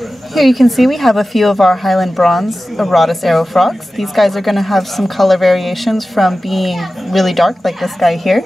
Here you can see we have a few of our Highland Bronze Auratus arrow frogs. These guys are going to have some color variations from being really dark, like this guy here,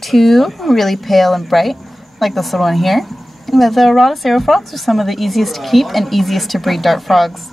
to really pale and bright, like this little one here. The, the Auratus arrow frogs are some of the easiest to keep and easiest to breed dart frogs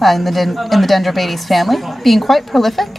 uh, in, the in the Dendrobates family, being quite prolific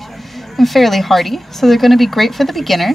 and fairly hardy, so they're going to be great for the beginner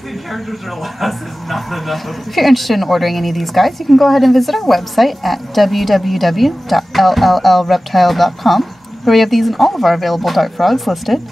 60 characters or less is not enough. If you're interested in ordering any of these guys, you can go ahead and visit our website at www.lllreptile.com, where we have these and all of our available dart frogs listed.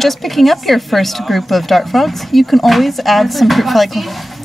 Just picking up your first group of dart frogs, you can always add some fruit fly,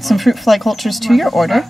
some fruit fly cultures to your order.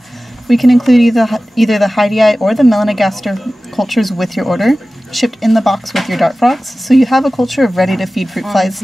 We can include either, either the Hydei or the Melanogaster cultures with your order shipped in the box with your dart frogs, so you have a culture of ready to feed fruit flies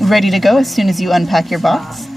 ready to go as soon as you unpack your box.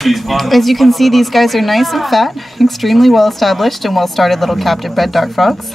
As you can see, these guys are nice and fat, extremely well established and well started little captive bred dart frogs.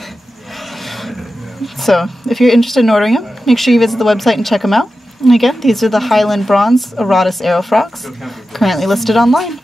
So, if you're interested in ordering them, make sure you visit the website and check them out. And again, these are the Highland Bronze Auratus Arrow Frogs, currently listed online.